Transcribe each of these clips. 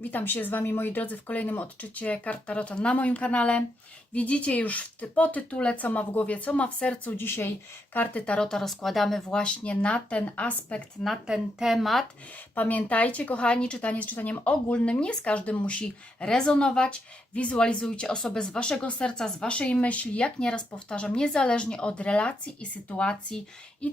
Witam się z Wami, moi drodzy, w kolejnym odczycie kart Tarota na moim kanale. Widzicie już po tytule, co ma w głowie, co ma w sercu. Dzisiaj karty Tarota rozkładamy właśnie na ten aspekt, na ten temat. Pamiętajcie, kochani, czytanie z czytaniem ogólnym nie z każdym musi rezonować. Wizualizujcie osobę z Waszego serca, z Waszej myśli, jak nieraz powtarzam, niezależnie od relacji i sytuacji i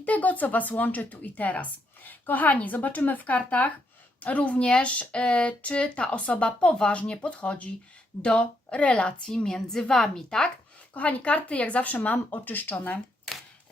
tego, co Was łączy tu i teraz. Kochani, zobaczymy w kartach również, e, czy ta osoba poważnie podchodzi do relacji między Wami, tak? Kochani, karty jak zawsze mam oczyszczone.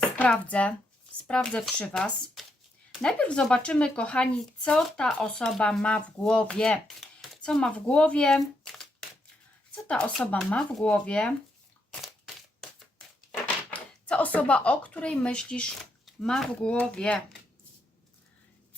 Sprawdzę, sprawdzę przy Was. Najpierw zobaczymy, kochani, co ta osoba ma w głowie. Co ma w głowie? Co ta osoba ma w głowie? Co osoba, o której myślisz, ma w głowie?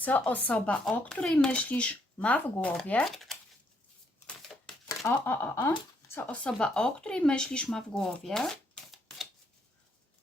Co osoba, o której myślisz, ma w głowie. O, o, o, o. Co osoba, o której myślisz, ma w głowie.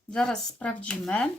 Zaraz sprawdzimy.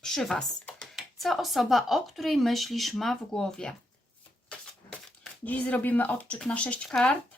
Przy Was. Co osoba, o której myślisz, ma w głowie. Dziś zrobimy odczyt na 6 kart,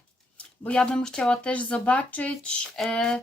bo ja bym chciała też zobaczyć. E,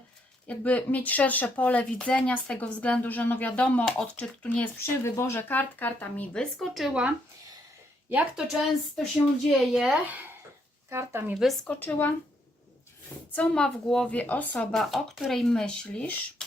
jakby mieć szersze pole widzenia z tego względu, że no wiadomo, odczyt tu nie jest przy wyborze kart, karta mi wyskoczyła. Jak to często się dzieje, karta mi wyskoczyła. Co ma w głowie osoba, o której myślisz?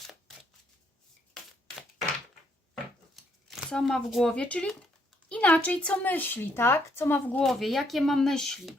Co ma w głowie, czyli inaczej, co myśli, tak? Co ma w głowie, jakie ma myśli?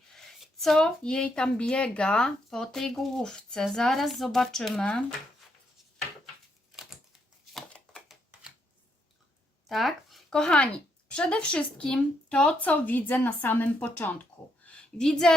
Co jej tam biega po tej główce. Zaraz zobaczymy. Tak? Kochani, przede wszystkim to, co widzę na samym początku. Widzę,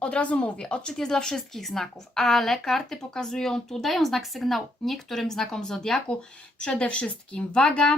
od razu mówię, odczyt jest dla wszystkich znaków, ale karty pokazują tu, dają znak sygnał niektórym znakom zodiaku. Przede wszystkim waga,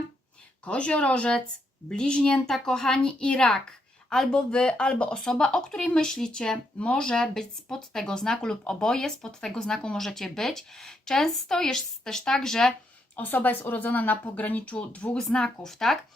koziorożec, bliźnięta, kochani i rak albo wy, albo osoba, o której myślicie, może być spod tego znaku lub oboje spod tego znaku możecie być. Często jest też tak, że osoba jest urodzona na pograniczu dwóch znaków, tak?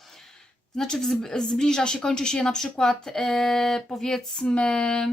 Znaczy zbliża się, kończy się na przykład e, powiedzmy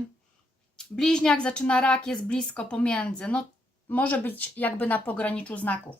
bliźniak, zaczyna rak, jest blisko pomiędzy. No może być jakby na pograniczu znaków.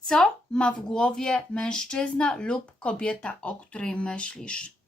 Co ma w głowie mężczyzna lub kobieta, o której myślisz?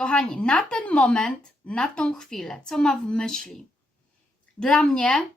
Kochani, na ten moment, na tą chwilę, co ma w myśli? Dla mnie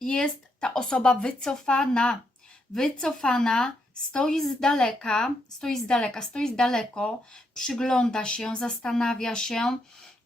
jest ta osoba wycofana. Wycofana, stoi z daleka, stoi z daleka, stoi z daleko, przygląda się, zastanawia się,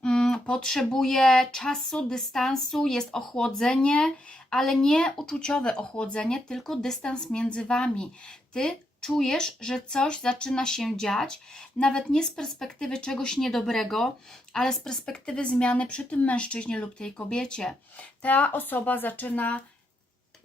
mm, potrzebuje czasu, dystansu, jest ochłodzenie, ale nie uczuciowe ochłodzenie, tylko dystans między wami. Ty czujesz, że coś zaczyna się dziać, nawet nie z perspektywy czegoś niedobrego, ale z perspektywy zmiany przy tym mężczyźnie lub tej kobiecie. Ta osoba zaczyna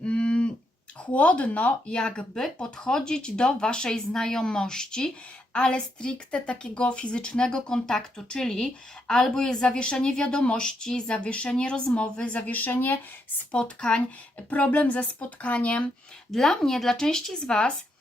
mm, chłodno, jakby podchodzić do waszej znajomości, ale stricte takiego fizycznego kontaktu, czyli albo jest zawieszenie wiadomości, zawieszenie rozmowy, zawieszenie spotkań, problem ze spotkaniem. Dla mnie, dla części z Was,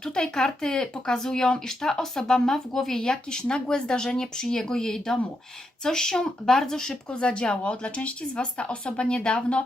Tutaj karty pokazują, iż ta osoba ma w głowie jakieś nagłe zdarzenie przy jego jej domu. Coś się bardzo szybko zadziało. Dla części z Was ta osoba niedawno,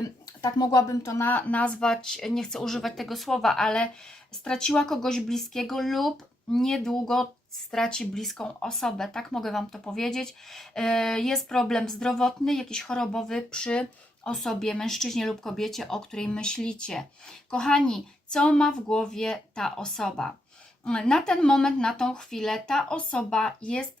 tak mogłabym to na, nazwać, nie chcę używać tego słowa, ale straciła kogoś bliskiego lub niedługo straci bliską osobę. Tak mogę Wam to powiedzieć. Yy, Jest problem zdrowotny, jakiś chorobowy przy osobie, mężczyźnie lub kobiecie, o której myślicie. Kochani, co ma w głowie ta osoba? Na ten moment, na tą chwilę, ta osoba jest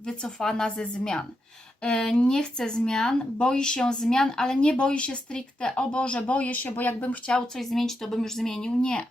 wycofana ze zmian. E, Nie chce zmian, boi się zmian, ale nie boi się stricte, o Boże, boję się, bo jakbym chciał coś zmienić, to bym już zmienił. Nie.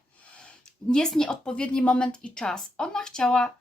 Jest nieodpowiedni moment i czas. Ona chciała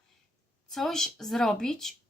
coś zrobić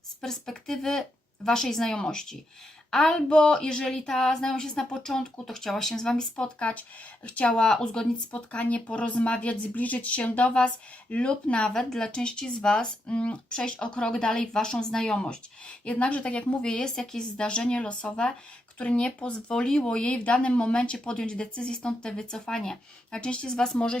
z perspektywy Waszej znajomości. Albo jeżeli ta znajomość jest na początku, to chciała się z Wami spotkać, chciała uzgodnić spotkanie, porozmawiać, zbliżyć się do Was, lub nawet dla części z Was mm, przejść o krok dalej w Waszą znajomość. Jednakże, tak jak mówię, jest jakieś zdarzenie losowe, które nie pozwoliło jej w danym momencie podjąć decyzji, stąd te wycofanie. A części z Was może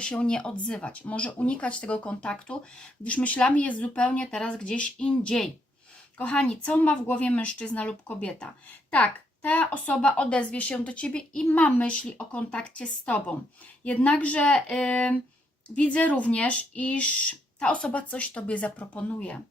się nie odzywać, może unikać tego kontaktu, gdyż myślami jest zupełnie teraz gdzieś indziej. Kochani, co ma w głowie mężczyzna lub kobieta? Tak, ta osoba odezwie się do ciebie i ma myśli o kontakcie z tobą. Jednakże ym, widzę również, iż ta osoba coś tobie zaproponuje.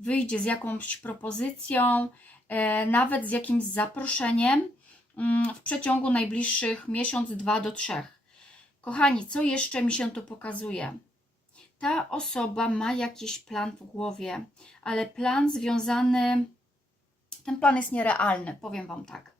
Wyjdzie z jakąś propozycją, e, nawet z jakimś zaproszeniem mm, w przeciągu najbliższych miesiąc, dwa do trzech. Kochani, co jeszcze mi się tu pokazuje? Ta osoba ma jakiś plan w głowie, ale plan związany. Ten plan jest nierealny, powiem Wam tak.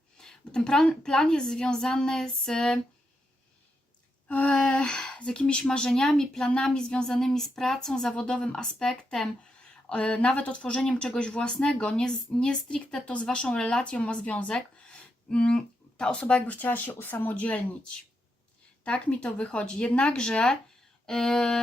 Bo ten plan, plan jest związany z, e, z jakimiś marzeniami, planami związanymi z pracą, zawodowym aspektem, e, nawet otworzeniem czegoś własnego. Nie, nie stricte to z Waszą relacją ma związek. Mm, Ta osoba jakby chciała się usamodzielnić. Tak mi to wychodzi. Jednakże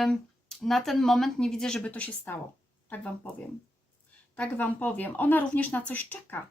ym, na ten moment nie widzę, żeby to się stało. Tak Wam powiem. Tak Wam powiem. Ona również na coś czeka.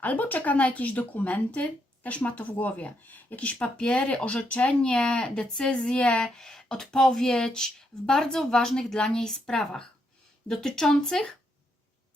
Albo czeka na jakieś dokumenty, też ma to w głowie. Jakieś papiery, orzeczenie, decyzję, odpowiedź w bardzo ważnych dla niej sprawach dotyczących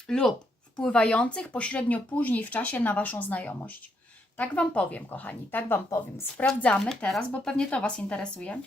lub wpływających pośrednio później w czasie na Waszą znajomość. Tak Wam powiem, kochani, tak Wam powiem. Sprawdzamy teraz, bo pewnie to Was interesuje.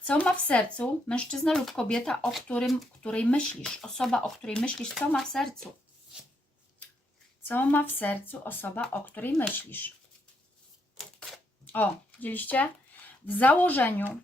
Co ma w sercu mężczyzna lub kobieta, o którym, której myślisz? Osoba, o której myślisz, co ma w sercu? Co ma w sercu osoba, o której myślisz? O, widzieliście? W założeniu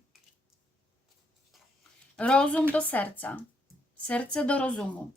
rozum do serca, serce do rozumu.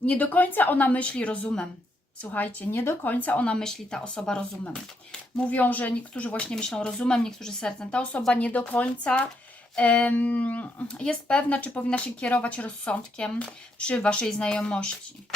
Nie do końca ona myśli rozumem. Słuchajcie, nie do końca ona myśli ta osoba rozumem. Mówią, że niektórzy właśnie myślą rozumem, niektórzy sercem. Ta osoba nie do końca em, jest pewna, czy powinna się kierować rozsądkiem przy waszej znajomości.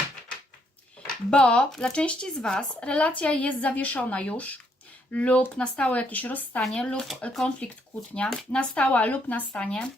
Bo dla części z Was relacja jest zawieszona już, lub nastało jakieś rozstanie, lub konflikt, kłótnia, nastała lub nastanie.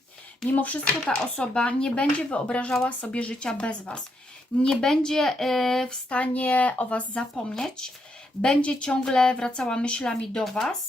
Mimo wszystko ta osoba nie będzie wyobrażała sobie życia bez Was. Nie będzie e, w stanie o Was zapomnieć, będzie ciągle wracała myślami do Was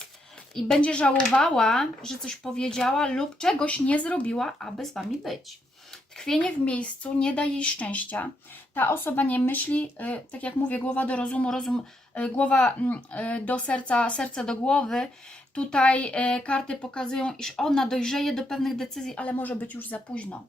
i będzie żałowała, że coś powiedziała lub czegoś nie zrobiła, aby z Wami być. Tkwienie w miejscu nie da jej szczęścia. Ta osoba nie myśli, y, tak jak mówię, głowa do rozumu, rozum, y, głowa mm, y, do serca, serce do głowy. Tutaj y, karty pokazują, iż ona dojrzeje do pewnych decyzji, ale może być już za późno.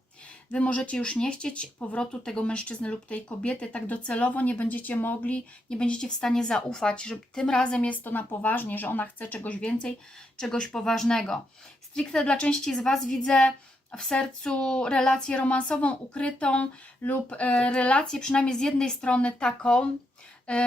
Wy możecie już nie chcieć powrotu tego mężczyzny lub tej kobiety, tak docelowo nie będziecie mogli, nie będziecie w stanie zaufać, że tym razem jest to na poważnie, że ona chce czegoś więcej, czegoś poważnego. Stricte dla części z Was widzę w sercu relację romansową, ukrytą lub e, relację przynajmniej z jednej strony taką, e,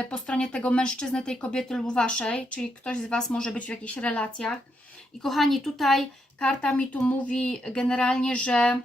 po stronie tego mężczyzny, tej kobiety lub waszej, czyli ktoś z was może być w jakichś relacjach. I kochani, tutaj karta mi tu mówi generalnie, że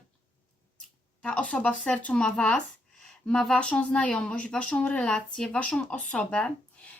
ta osoba w sercu ma was, ma waszą znajomość, waszą relację, waszą osobę.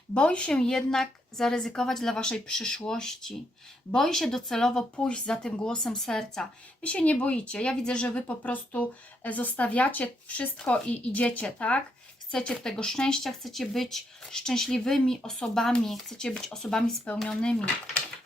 Boi się jednak zaryzykować dla waszej przyszłości. Boi się docelowo pójść za tym głosem serca. Wy się nie boicie. Ja widzę, że wy po prostu e, zostawiacie wszystko i idziecie, tak? Chcecie tego szczęścia, chcecie być szczęśliwymi osobami, chcecie być osobami spełnionymi.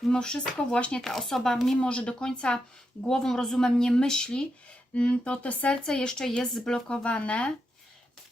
Mimo wszystko, właśnie ta osoba, mimo że do końca głową, rozumem nie myśli, mm, to to serce jeszcze jest zblokowane.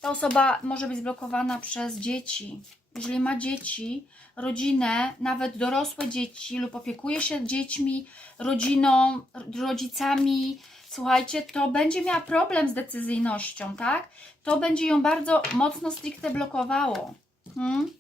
Ta osoba może być zblokowana przez dzieci. Jeżeli ma dzieci, rodzinę, nawet dorosłe dzieci lub opiekuje się dziećmi, rodziną, rodzicami, słuchajcie, to będzie miała problem z decyzyjnością, tak? To będzie ją bardzo mocno stricte blokowało. Hmm?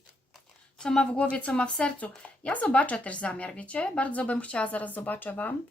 Co ma w głowie, co ma w sercu. Ja zobaczę też zamiar, wiecie? Bardzo bym chciała, zaraz zobaczę Wam.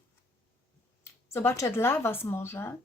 Zobaczę dla Was może.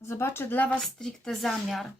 Zobaczę dla Was stricte zamiar.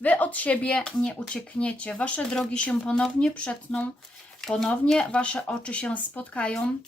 Wy od siebie nie uciekniecie. Wasze drogi się ponownie przetną, ponownie wasze oczy się spotkają.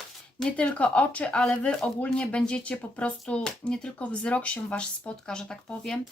Nie tylko oczy, ale wy ogólnie będziecie po prostu, nie tylko wzrok się wasz spotka, że tak powiem,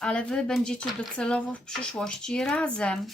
ale wy będziecie docelowo w przyszłości razem.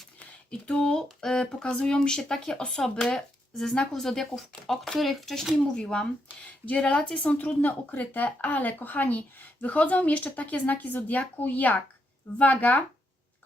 I tu y, pokazują mi się takie osoby ze znaków zodiaków, o których wcześniej mówiłam, gdzie relacje są trudne, ukryte, ale kochani, wychodzą jeszcze takie znaki zodiaku jak waga,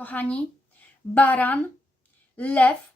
kochani, baran, lew.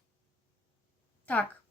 Tak.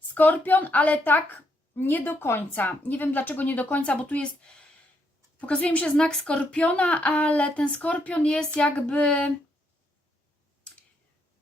Skorpion, ale tak nie do końca. Nie wiem dlaczego nie do końca, bo tu jest. Pokazuje mi się znak skorpiona, ale ten skorpion jest jakby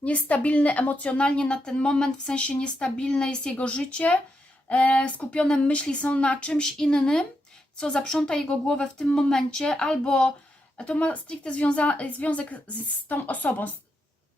niestabilny emocjonalnie na ten moment, w sensie niestabilne jest jego życie. E, skupione myśli są na czymś innym, co zaprząta jego głowę w tym momencie, albo to ma stricte związa- związek z, z tą osobą, z,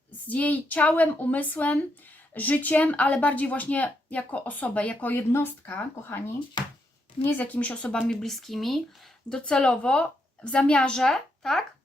z jej ciałem, umysłem, życiem, ale bardziej właśnie jako osobę, jako jednostka, kochani, nie z jakimiś osobami bliskimi, docelowo, w zamiarze, tak?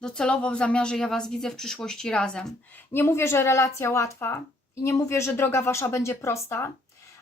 Docelowo w zamiarze ja Was widzę w przyszłości razem. Nie mówię, że relacja łatwa i nie mówię, że droga Wasza będzie prosta,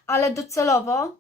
ale docelowo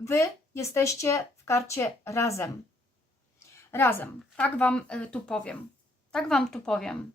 Wy jesteście w karcie razem. Razem. Tak Wam y, tu powiem. Tak Wam tu powiem.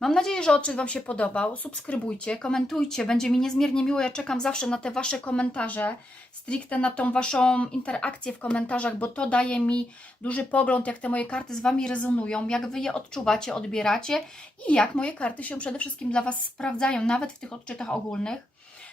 Mam nadzieję, że odczyt Wam się podobał. Subskrybujcie, komentujcie. Będzie mi niezmiernie miło. Ja czekam zawsze na te Wasze komentarze, stricte na tą Waszą interakcję w komentarzach, bo to daje mi duży pogląd, jak te moje karty z Wami rezonują, jak Wy je odczuwacie, odbieracie i jak moje karty się przede wszystkim dla Was sprawdzają, nawet w tych odczytach ogólnych.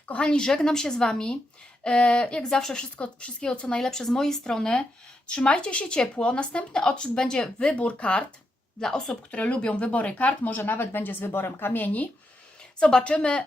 Kochani, żegnam się z Wami. E, Jak zawsze, wszystko, wszystkiego co najlepsze z mojej strony. Trzymajcie się ciepło. Następny odczyt będzie wybór kart dla osób, które lubią wybory kart, może nawet będzie z wyborem kamieni. Zobaczymy.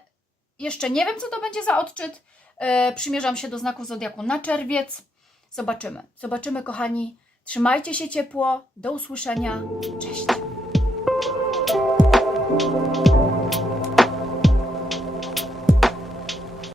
Jeszcze nie wiem, co to będzie za odczyt. E, Przymierzam się do znaków zodiaku na czerwiec. Zobaczymy. Zobaczymy, kochani. Trzymajcie się ciepło. Do usłyszenia. Cześć.